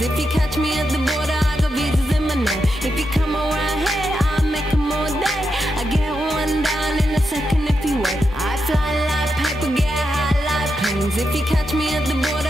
planes. If you catch me at the border, I got visas in my name. If you come around here, I'll make them all day. I get one down in a second if you wait. I fly like paper, get high like planes. If you catch me at the border,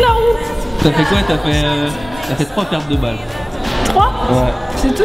La route T'as fait quoi? T'as fait, euh, t'as fait 3 pertes de balles. 3 Ouais. C'est tout?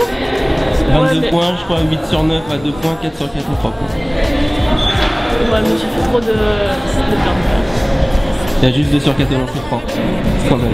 22 mais- points, je crois 8 sur 9 à 2 points, 4 sur 4 à 3 points. Ouais, mais j'ai fait trop de. de pertes. Il y a juste 2 sur 4 à lancer franc. Scandale.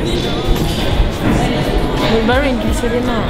Le ballon il glissait les mains.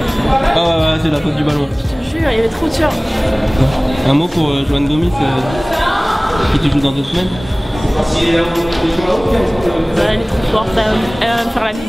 Ah ouais, ouais, c'est la faute du ballon. Je te jure, il y avait trop de tir. Un mot pour euh, Joanne Gomis euh, qui te joue dans 2 semaines? Nein, ich en lachen. Ähm, Freunde.